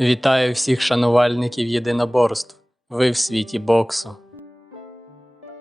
Вітаю всіх шанувальників єдиноборств. Ви в світі боксу.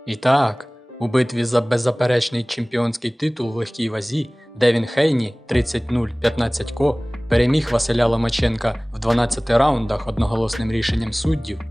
І так, у битві за беззаперечний чемпіонський титул в легкій вазі Девін Хейні 30-0-15 ко переміг Василя Ломаченка в 12 раундах одноголосним рішенням суддів.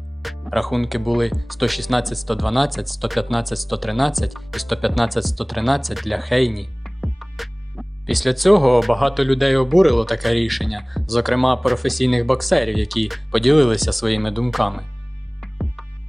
Рахунки були 116-112, 115-113 і 115-113 для Хейні. Після цього багато людей обурило таке рішення, зокрема професійних боксерів, які поділилися своїми думками.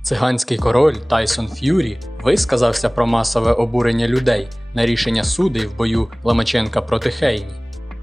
Циганський король Тайсон Ф'юрі висказався про масове обурення людей на рішення суддів в бою Ломаченка проти Хейні.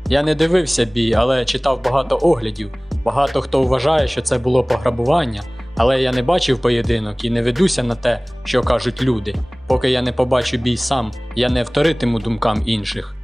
Я не дивився бій, але читав багато оглядів. Багато хто вважає, що це було пограбування, але я не бачив поєдинок і не ведуся на те, що кажуть люди. Поки я не побачу бій сам, я не вторитиму думкам інших.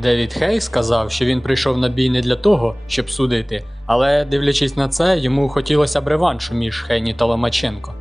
Девід Хей сказав, що він прийшов на бій не для того, щоб судити, але дивлячись на це, йому хотілося б реваншу між Хейні та Ломаченко.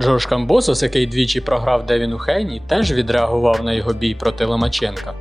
Джош Камбосос, який двічі програв Девіну Хейні, теж відреагував на його бій проти Ломаченка.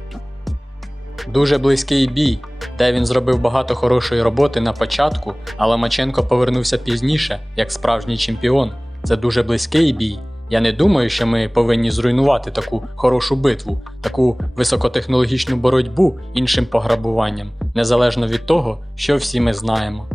Дуже близький бій, де він зробив багато хорошої роботи на початку, а Ломаченко повернувся пізніше, як справжній чемпіон. Це дуже близький бій. Я не думаю, що ми повинні зруйнувати таку хорошу битву, таку високотехнологічну боротьбу іншим пограбуванням, незалежно від того, що всі ми знаємо.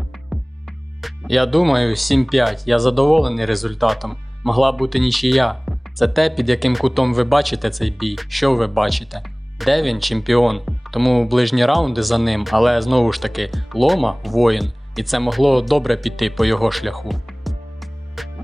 Я думаю, 7-5, я задоволений результатом. Могла бути нічия. Це те, під яким кутом ви бачите цей бій, що ви бачите. Де він чемпіон, тому ближні раунди за ним, але знову ж таки, Лома воїн, і це могло добре піти по його шляху.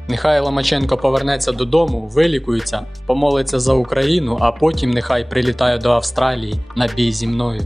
Нехай Ломаченко повернеться додому, вилікується, помолиться за Україну, а потім нехай прилітає до Австралії на бій зі мною.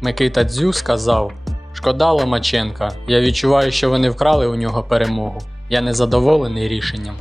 Микита Дзю сказав: Шкода Ломаченка, я відчуваю, що вони вкрали у нього перемогу. Я не задоволений рішенням.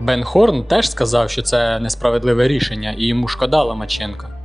Бен Хорн теж сказав, що це несправедливе рішення і йому шкода Ломаченка.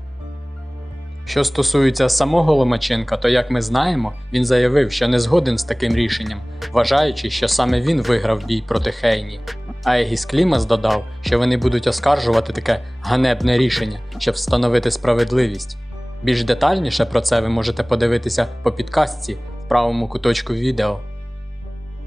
Що стосується самого Ломаченка, то як ми знаємо, він заявив, що не згоден з таким рішенням, вважаючи, що саме він виграв бій проти Хейні. А Егіс Клімас додав, що вони будуть оскаржувати таке ганебне рішення, щоб встановити справедливість. Більш детальніше про це ви можете подивитися по підкастці в правому куточку відео.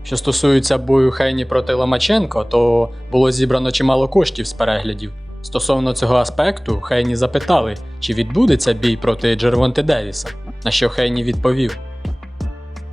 Що стосується бою Хейні проти Ломаченко, то було зібрано чимало коштів з переглядів. Стосовно цього аспекту, Хейні запитали, чи відбудеться бій проти Джервонте Девіса, на що Хейні відповів: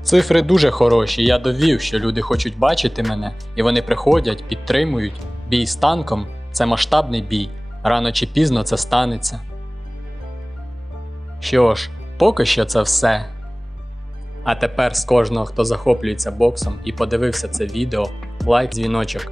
Цифри дуже хороші, я довів, що люди хочуть бачити мене, і вони приходять, підтримують. Бій з танком це масштабний бій. Рано чи пізно це станеться. Що ж, поки що це все. А тепер з кожного, хто захоплюється боксом і подивився це відео, лайк, дзвіночок.